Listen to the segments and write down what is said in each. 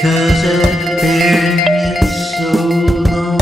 because I've been it so long.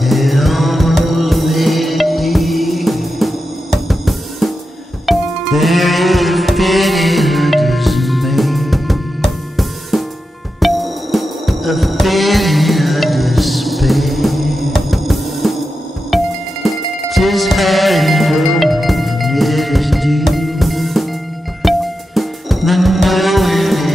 It almost made me. there. There is been in dismay. I've been in despair. Just had it broken, it is due.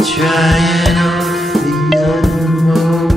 Trying of the uttermost.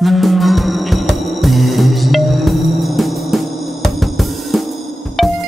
The moon is new.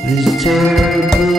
This terrible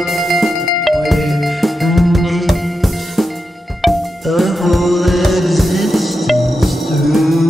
awareness the whole existence through.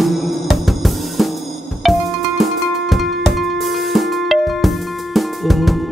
Oh.